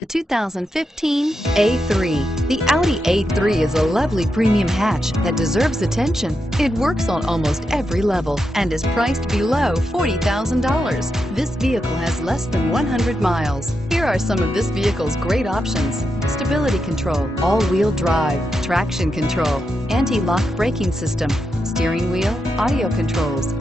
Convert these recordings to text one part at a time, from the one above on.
The 2015 A3. The Audi A3 is a lovely premium hatch that deserves attention. It works on almost every level and is priced below $40,000. This vehicle has less than 100 miles. Here are some of this vehicle's great options. Stability control, all-wheel drive, traction control, anti-lock braking system, steering wheel, audio controls,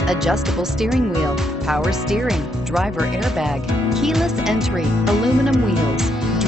adjustable steering wheel, power steering, driver airbag, keyless entry, aluminum wheels,